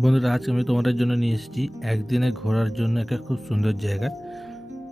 বন্ধুরা আজকে আমি তোমাদের জন্য নিয়ে এসেছি একদিনে ঘোরার জন্য একটা খুব সুন্দর জায়গা।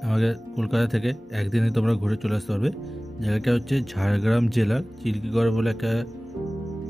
আমাদের কলকাতা থেকে একদিনে তোমরা ঘুরে চলে আসতে পারবে। জায়গাটা হচ্ছে ঝাড়গ্রাম জেলার চিল্কিগড় বলে একটা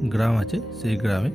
গ্রাম আছে, সেই গ্রামে।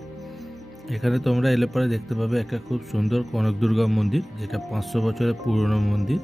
এখানে তোমরা এলে পরে দেখতে পাবে একটা খুব সুন্দর কনক দুর্গা মন্দির, যেটা পাঁচশো বছরের পুরনো মন্দির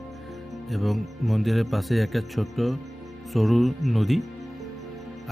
এবং মন্দিরের পাশে একটা ছোট্ট সরু নদী।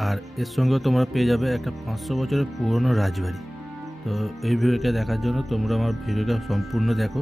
আর এর সঙ্গে তোমরা পেয়ে যাবে একটা পাঁচশো বছরের পুরনো রাজবাড়ি। তো এই ভিডিওটা দেখার জন্য তোমরা আমার ভিডিওটা সম্পূর্ণ দেখো,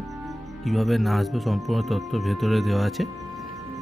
কীভাবে না আসবে সম্পূর্ণ তথ্য ভেতরে দেওয়া আছে।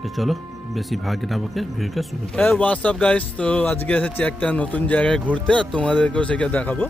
তো চলো, বেশি ভাগ না বকে ভিডিওটা শুরু করা। হ্যাঁ হোয়াটসঅ্যাপ গাইস তো আজকে এসেছি একটা নতুন জায়গায় ঘুরতে, আর তোমাদেরকেও সেটা দেখাবো।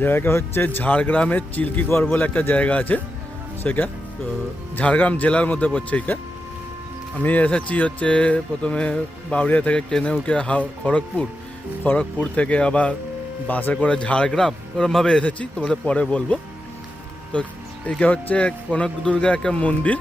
জায়গাটা হচ্ছে ঝাড়গ্রামের চিল্কিগড় বলে একটা জায়গা আছে সেটা। তো ঝাড়গ্রাম জেলার মধ্যে পড়ছে এটা। আমি এসেছি হচ্ছে প্রথমে বাউরিয়া থেকে ট্রেনে উঠে খড়গপুর। খড়গপুর থেকে আবার বাসে করে ঝাড়গ্রাম। ওরমভাবে এসেছি, তোমাদের পরে বলব। তো এইটা হচ্ছে কনক দুর্গা একটা মন্দির।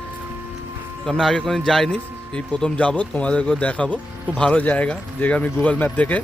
আমি আগে কোনো যাইনি, এই প্রথম যাব, তোমাদেরকেও দেখাবো। খুব ভালো জায়গা, যেটা আমি গুগল ম্যাপ দেখে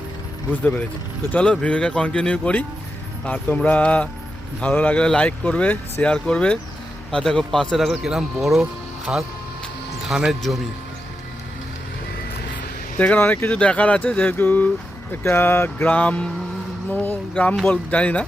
বুঝতে পেরেছি। তো চলো ভিডিওটা কন্টিনিউ করি। আর তোমরা ভালো লাগলে লাইক করবে শেয়ার করবে। আর দেখো, পাশে দেখো কিরম বড় খাস ধানের জমি। এখানে অনেক কিছু দেখার আছে, যেহেতু একটা গ্রাম গ্রাম বল, জানি না।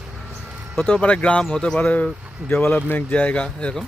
হতেও পারে গ্রাম, হতে পারে ডেভেলপমেন্ট জায়গা, এরকম।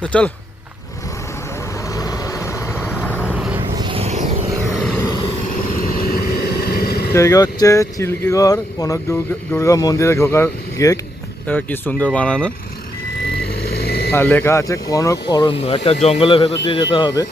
তো চলো। জায়গা হচ্ছে চিল্কিগড়, কনক দুর্গা- মন্দিরে ঢোকার গেট কি সুন্দর বানানো। আর লেখা আছে কনক অরণ্য, একটা জঙ্গলের ভেতর দিয়ে যেতে হবে।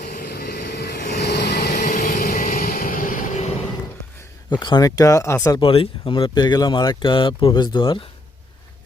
খানিকটা আসার পরেই আমরা পেয়ে গেলাম আর একটা প্রবেশদ্বার।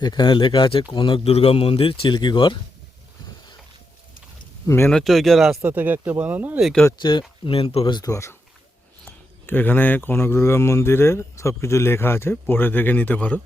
এখানে লেখা আছে কনক দুর্গা মন্দির চিল্কিগড় মেন হচ্ছে ওইটা রাস্তা থেকে একটা বানানো আর এইটা হচ্ছে মেন প্রবেশদ্বার। এখানে কনক দুর্গা মন্দিরের সব কিছু লেখা আছে, পড়ে দেখে নিতে পারো।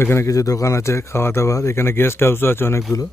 এখানে কিছু দোকান আছে খাওয়া দাওয়ার এখানে গেস্ট হাউসও আছে অনেকগুলো।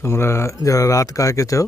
তোমরা যারা রাত কাকে চাও,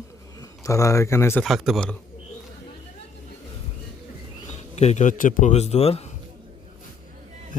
তারা এখানে এসে থাকতে পারো। এইটা হচ্ছে প্রবেশদ্বার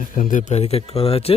এখান থেকে ব্যারিকেড করা আছে।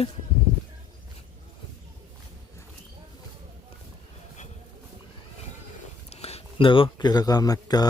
দেখো, কীরকম একটা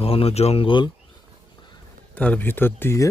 ঘন জঙ্গল। তার ভিতর দিয়ে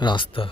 রাস্তা।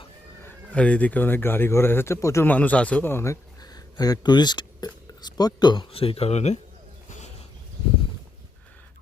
আর এদিকে অনেক গাড়ি ঘোড়া এসেছে। প্রচুর মানুষ আসেও অনেক। টুরিস্ট স্পট তো সেই কারণে।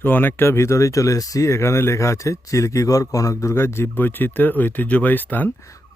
তো অনেকটা ভিতরেই চলে এসেছি। এখানে লেখা আছে, চিল্কিগড় কনক দুর্গা জীব বৈচিত্র্যের ঐতিহ্যবাহী স্থান,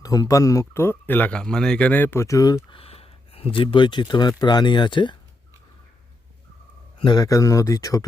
ধূমপান মুক্ত এলাকা। মানে এখানে প্রচুর জীব বৈচিত্র্য মানে প্রাণী আছে। দেখা একটা নদী ছোট।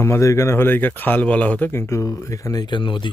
আমাদের এখানে হলে এইটা খাল বলা হতো, কিন্তু এখানে এইটা নদী।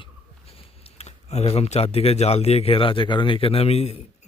এরকম চারদিকে জাল দিয়ে ঘেরা আছে, কারণ এখানে আমি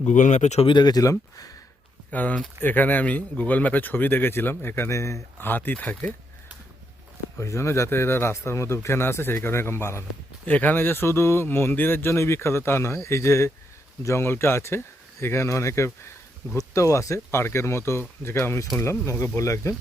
গুগল ম্যাপে ছবি দেখেছিলাম। কারণ এখানে আমি গুগল ম্যাপে ছবি দেখেছিলাম, এখানে হাতি থাকে। ওই জন্য যাতে এরা রাস্তার মধ্যে উঠে না আসে, সেই কারণে এরকম বানানো। এখানে যে শুধু মন্দিরের জন্যই বিখ্যাত তা নয়, এই যে জঙ্গলটা আছে, এখানে অনেকে ঘুরতেও আসে, পার্কের মতো যেটা আমি শুনলাম, আমাকে বলল একজন।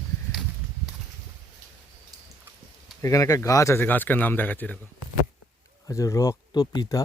এখানে একটা গাছ আছে, গাছটার নাম দেখাচ্ছি, দেখো। আচ্ছা রক্ত পিতা,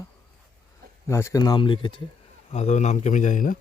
গাছকে নাম লিখেছে। আদৌ নামকে আমি জানি না।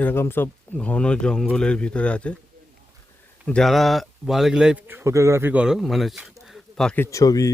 এরকম সব ঘন জঙ্গলের ভিতরে আছে। যারা ওয়াইল্ড লাইফ ফটোগ্রাফি করো মানে পাখির ছবি,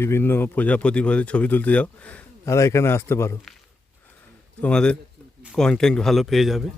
বিভিন্ন প্রজাপতি ছবি তুলতে যাও, তারা এখানে আসতে পারো। তোমাদের কন্টেন্ট ভালো পেয়ে যাবে।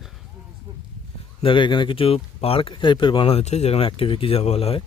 দেখো, এখানে কিছু পার্ক টাইপের বানানো হচ্ছে যেখানে অ্যাক্টিভিটি যা বলা হয়।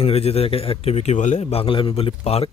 ইংরেজিতে যাকে অ্যাক্টিভিটি বলে, বাংলায় আমি বলি পার্ক।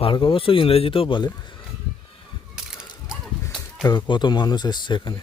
পার্ক অবশ্যই ইংরেজিতেও বলে। দেখো, কত মানুষ এসছে এখানে।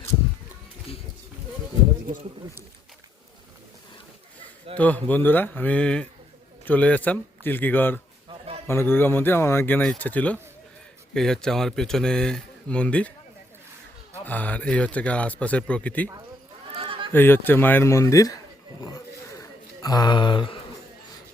তো বন্ধুরা, আমি চলে এসেছিলাম চিল্কিগড় অনেক দুর্গা মন্দির। আমার অনেক কেনার ইচ্ছা ছিল। এই হচ্ছে আমার পেছনে মন্দির। আর এই হচ্ছে আশপাশের প্রকৃতি। এই হচ্ছে মায়ের মন্দির। আর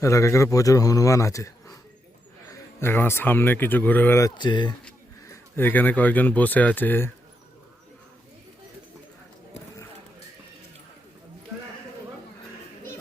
এলাকা এখানে প্রচুর হনুমান আছে। এখন সামনে কিছু ঘুরে বেড়াচ্ছে। এখানে কয়েকজন বসে আছে।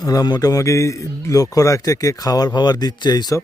ওরা মোটামুটি লক্ষ্য রাখছে কে খাবার ফাবার দিচ্ছে এইসব।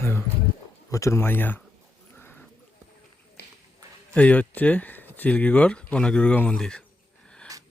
হ্যাঁ, প্রচুর মাইয়া। এই হচ্ছে চিলকিগড় কনক দুর্গা মন্দির।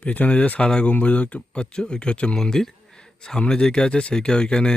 পেছনে যে সারা গম্বুজ পাচ্ছ, ওইটা হচ্ছে মন্দির। সামনে যেটা আছে, সেইটা ওইখানে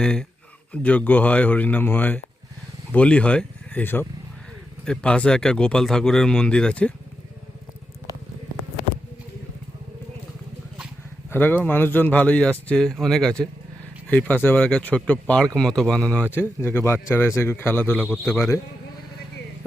যজ্ঞ হয়, হরিনাম হয়, বলি হয়, এইসব। এর পাশে একটা গোপাল ঠাকুরের মন্দির আছে। দেখো মানুষজন ভালোই আসছে, অনেক আছে। এই পাশে আবার একটা ছোট্ট পার্ক মতো বানানো আছে, যেখানে বাচ্চারা এসে খেলাধুলা করতে পারে।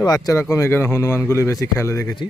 বাচ্চারা কম, এখানে হনুমানগুলি বেশি খেলে দেখেছি।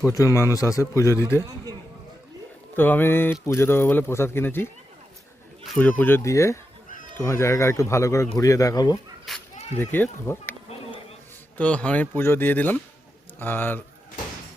প্রচুর মানুষ আসে পুজো দিতে। তো আমি পুজো দেবো বলে প্রসাদ কিনেছি। পুজো পুজো দিয়ে তোমার জায়গা একটু ভালো করে ঘুরিয়ে দেখাবো। দেখিয়ে তারপর। তো আমি পুজো দিয়ে দিলাম। আর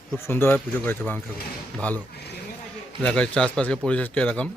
খুব সুন্দরভাবে পুজো করেছে বাং ঠাকুর। ভালো। দেখা যাচ্ছে আশপাশকে পরিষ্কার এরকম।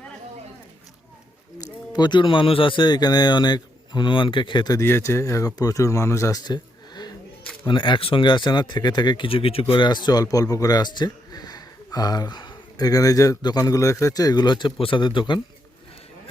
প্রচুর মানুষ আসে। এখানে অনেক হনুমানকে খেতে দিয়েছে। এরকম প্রচুর মানুষ আসছে। মানে একসঙ্গে আসছে না, থেকে থেকে কিছু কিছু করে আসছে, অল্প অল্প করে আসছে। আর এখানে যে দোকানগুলো দেখতে পাচ্ছ, এগুলো হচ্ছে প্রসাদের দোকান।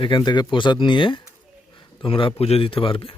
এখান থেকে প্রসাদ নিয়ে তোমরা পুজো দিতে পারবে।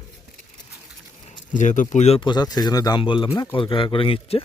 যেহেতু পুজোর প্রসাদ, সেই জন্য দাম বললাম না, কত টাকা করে নিচ্ছে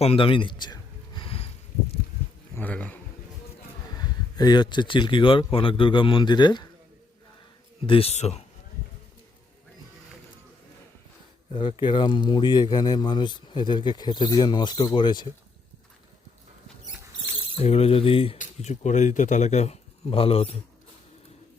কম দামই নিচ্ছে। এই হচ্ছে চিল্কিগড় কনক দুর্গা মন্দিরের দৃশ্য। কেরাম মুড়ি এখানে মানুষ এদেরকে খেতে দিয়ে নষ্ট করেছে। এগুলো যদি কিছু করে দিতে তাহলে ভালো হতো।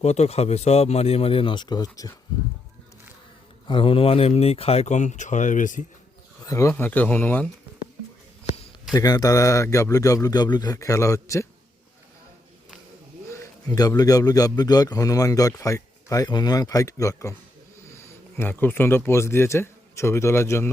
কত খাবে? সব মারিয়ে মারিয়ে নষ্ট হচ্ছে। আর হনুমান এমনি খায় কম, ছড়ায় বেশি। দেখো, একটা হনুমান। এখানে তারা গাবলু গাবলু গাবলু খেলা হচ্ছে। গাবলু গাবলু গাবলু ডট হনুমান ডট ফাইট ফাই হনুমান ফাইট ডট কম খুব সুন্দর পোস্ট দিয়েছে। ছবি তোলার জন্য।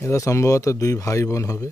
এরা সম্ভবত দুই ভাই বোন হবে।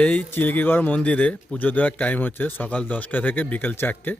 এই চিলকিগড় মন্দিরে পুজো দেওয়ার টাইম হচ্ছে সকাল দশটা থেকে বিকেল চারটে।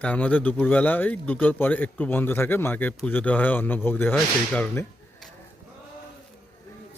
তার মধ্যে দুপুরবেলা ওই দুটোর পরে একটু বন্ধ থাকে, মাকে পুজো দেওয়া হয়, অন্ন ভোগ দেওয়া হয় সেই কারণে।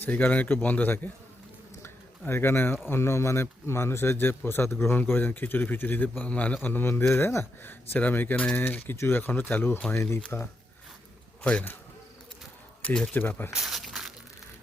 সেই কারণে একটু বন্ধ থাকে। আর এখানে অন্য মানে মানুষের যে প্রসাদ গ্রহণ করেছেন, খিচুড়ি ফিচুড়ি মানে অন্য মন্দিরে যায় না? সেরকম এখানে কিছু এখনও চালু হয়নি বা হয় না। এই হচ্ছে ব্যাপার।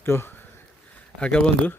তো, আগে বন্ধু,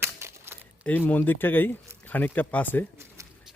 এই মন্দির থেকেই খানিকটা পাশে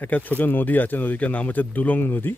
একটা ছোট নদী আছে, নদীটার নাম হচ্ছে দুলং নদী।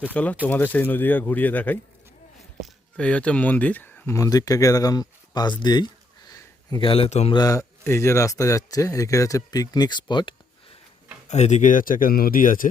তো চলো, তোমাদের সেই নদীকে ঘুরিয়ে দেখাই। তো এই হচ্ছে মন্দির। মন্দির থেকে এরকম পাশ দিয়েই গেলে তোমরা এই যে রাস্তা যাচ্ছে এখানে যাচ্ছে পিকনিক স্পট এদিকে যাচ্ছে একটা নদী আছে।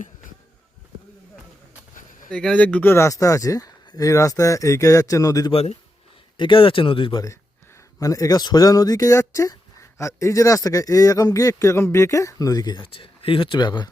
এখানে যে দুটো রাস্তা আছে, এই রাস্তা এইকে যাচ্ছে নদীর পারে একে যাচ্ছে নদীর পাড়ে। মানে একা সোজা নদীকে যাচ্ছে, আর এই যে রাস্তাকে, এই এরকম গিয়ে কীরকম বেঁকে নদীকে যাচ্ছে। এই হচ্ছে ব্যাপার।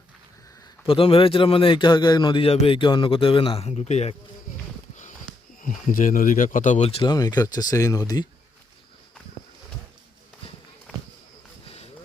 প্রথম ভেবেছিলাম মানে এইটা হয়তো নদী যাবে এইটা অন্য কোথাও যাবে, না, দুটোই এক। যে নদীকার কথা বলছিলাম এইটা হচ্ছে সেই নদী।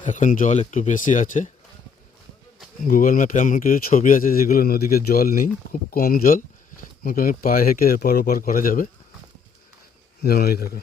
এখন জল একটু বেশি আছে। গুগল ম্যাপে এমন কিছু ছবি আছে যেগুলো নদীকে জল নেই, খুব কম জল। মোটামুটি পায়ে হেঁকে এপার ওপার করা যাবে। যেমন এই দেখো।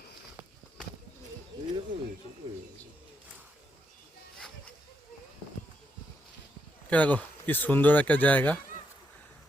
দেখো, কি সুন্দর একটা জায়গা।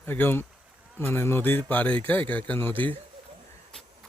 একদম মানে নদীর পাড়ে এইটা এটা একটা নদীর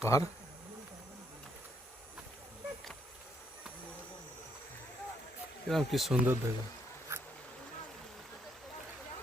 পাড়। কীরকম কি সুন্দর দেখো।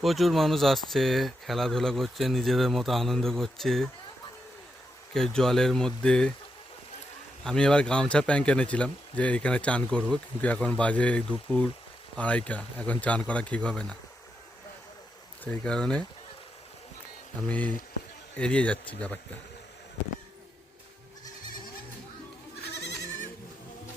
প্রচুর মানুষ আসছে, খেলাধুলা করছে, নিজেদের মতো আনন্দ করছে, কেউ জলের মধ্যে। আমি এবার গামছা প্যান্ট এনেছিলাম যে এখানে চান করব, কিন্তু এখন বাজে দুপুর আড়াইটা, এখন চান করা ঠিক হবে না। সেই কারণে আমি এড়িয়ে যাচ্ছি ব্যাপারটা।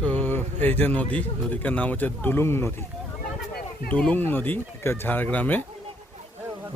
তো এই যে নদী, নদীটার নাম হচ্ছে দুলুং নদী। দুলুং নদী এটা ঝাড়গ্রামে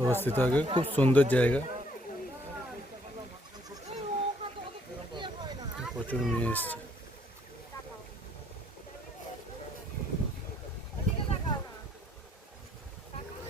অবস্থিত আছে খুব সুন্দর জায়গা। প্রচুর মেয়ে এসছে।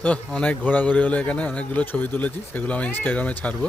তো অনেক ঘোরাঘুরি হলো এখানে, অনেকগুলো ছবি তুলেছি, সেগুলো আমি ইনস্টাগ্রামে ছাড়বো।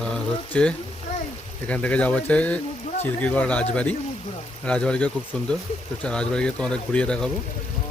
আর হচ্ছে এখান থেকে যাব হচ্ছে চিরকিগড় রাজবাড়ি। রাজবাড়িকে খুব সুন্দর। তো রাজবাড়িকে তোমাদের ঘুরিয়ে দেখাবো।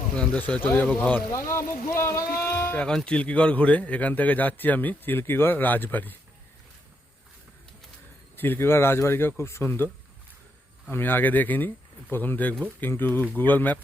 ওখান থেকে চলে যাব ঘর। এখন চিল্কিগড় ঘুরে এখান থেকে যাচ্ছি আমি চিল্কিগড় রাজবাড়ি। চিল্কিগড় রাজবাড়িকে খুব সুন্দর। আমি আগে দেখিনি, প্রথম দেখব। কিন্তু গুগল ম্যাপ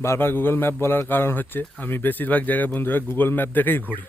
বারবার গুগল ম্যাপ বলার কারণ হচ্ছে আমি বেশিরভাগ জায়গায় বন্ধুরা গুগল ম্যাপ দেখেই ঘুরি।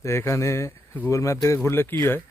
তো এখানে গুগল ম্যাপ দেখে ঘুরলে কী হয়?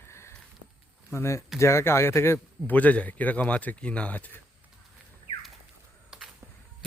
মানে জায়গাকে আগে থেকে বোঝা যায় কীরকম আছে, কি না আছে।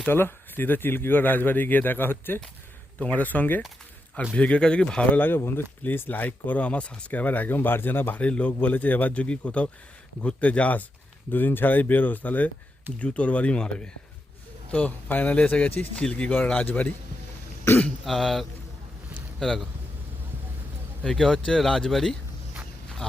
চলো, সিধে চিল্কিগড় রাজবাড়ি গিয়ে দেখা হচ্ছে তোমাদের সঙ্গে। আর ভিডিওটা যদি ভালো লাগে বন্ধু প্লিজ লাইক করো, আমার সাবস্ক্রাইবার একদম বাড়ছে না বাড়ির লোক বলেছে, এবার যদি কোথাও ঘুরতে যাস, দুদিন ছাড়াই বেরোস, তাহলে জুতোর বাড়ি মারবে। তো ফাইনালি এসে গেছি চিল্কিগড় রাজবাড়ি। আর দেখো এইটা হচ্ছে রাজবাড়ি,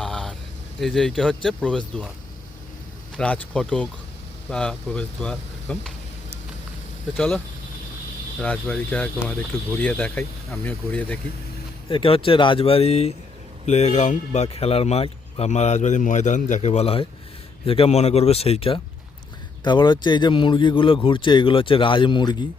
আর এই যে এইটা হচ্ছে প্রবেশদ্বার রাজ ফটক বা প্রবেশদ্বার এরকম তো চলো রাজবাড়িটা তোমাদের একটু ঘুরিয়ে দেখাই, আমিও ঘুরিয়ে দেখি। এটা হচ্ছে রাজবাড়ি প্লেগ্রাউন্ড বা খেলার মাঠ বা আমার রাজবাড়ির ময়দান, যাকে বলা হয়। যেটা মনে করবে সেইটা। তারপর হচ্ছে এই যে মুরগিগুলো ঘুরছে এইগুলো হচ্ছে রাজ মুরগি,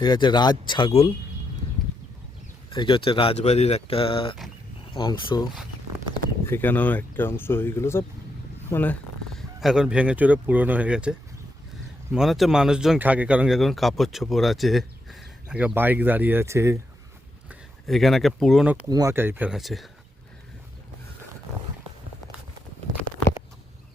এটা হচ্ছে রাজ ছাগল। এইটা হচ্ছে রাজবাড়ির একটা অংশ। এখানেও একটা অংশ এইগুলো সব মানে এখন ভেঙে চুরে পুরনো হয়ে গেছে। মনে হচ্ছে মানুষজন থাকে, কারণ এখন কাপড় চোপড় আছে, একটা বাইক দাঁড়িয়ে আছে, এখানে একটা পুরনো কুয়া টাইপের আছে।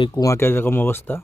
এই কুয়াটা এরকম অবস্থা।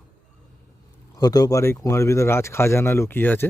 হতেও পারে এই কুয়ার ভিতরে রাজ খাজানা লুকিয়ে আছে।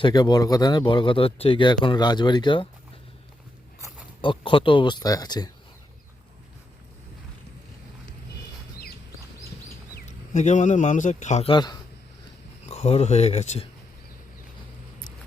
সেটা বড় কথা না বড় কথা হচ্ছে এখন রাজবাড়িটা অক্ষত অবস্থায় আছে। একে মানে মানুষের থাকার ঘর হয়ে গেছে।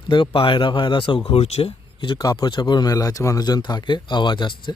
দেখো পায়রা ফায়রা সব ঘুরছে, কিছু কাপড় চাপড় মেলা আছে, মানুষজন থাকে, আওয়াজ আসছে।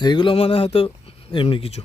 এইগুলো মানে হয়তো এমনি কিছু।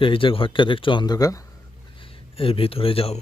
এই যে ঘরটা দেখছ অন্ধকার, এর ভিতরে যাব।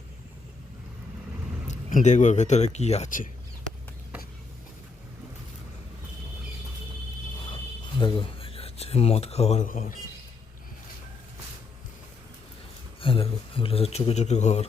দেখব ভেতরে কি আছে। দেখো এটা হচ্ছে মদ খাওয়ার ঘর হ্যাঁ দেখো এগুলো হচ্ছে চুপি চুপি ঘর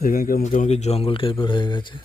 এখানকার মোটামুটি জঙ্গল টাইপের হয়ে গেছে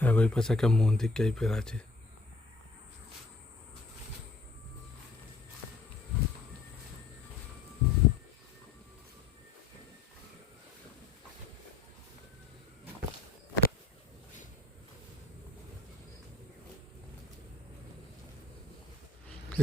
আর ওই পাশে একটা মন্দির টাইপের আছে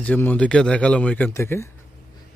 যে মন্দিরকে দেখালাম ওইখান থেকে,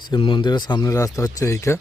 সেই মন্দিরের সামনে রাস্তা হচ্ছে এইটা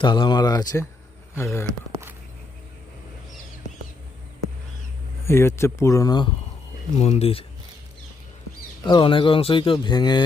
তালা মারা আছে এই হচ্ছে পুরনো মন্দির। আর অনেক অংশই তো ভেঙে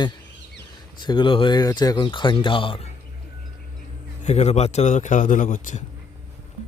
সেগুলো হয়ে গেছে এখন খাঞ্জার। এখানে বাচ্চারা তো খেলাধুলা করছে।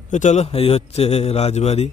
তো চলো, এই হচ্ছে রাজবাড়ি।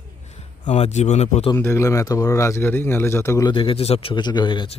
আমার জীবনে প্রথম দেখলাম এত বড় রাজবাড়ি নাহলে যতগুলো দেখেছি সব চোখে চোখে হয়ে গেছে।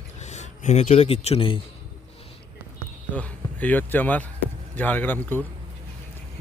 ভেঙে চুরে কিচ্ছু নেই। তো এই হচ্ছে আমার ঝাড়গ্রাম ট্যুর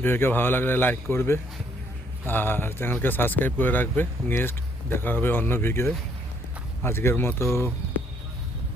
ভিডিওকে ভালো লাগলে লাইক করবে আর চ্যানেলকে সাবস্ক্রাইব করে রাখবে। নেক্সট দেখা হবে অন্য ভিডিওয়ে আজকের মতো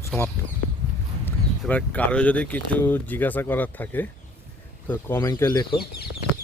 সমাপ্ত। এবার কারও যদি কিছু জিজ্ঞাসা করার থাকে, তো কমেন্টে লেখো।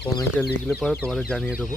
কমেন্টে লিখলে পরে তোমাদের জানিয়ে দেবো।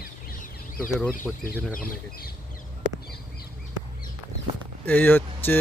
চোখে রোদ পড়ছে, এই জন্য এরকম রেখেছি। এই হচ্ছে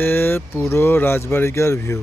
পুরো রাজবাড়িকার ভিউ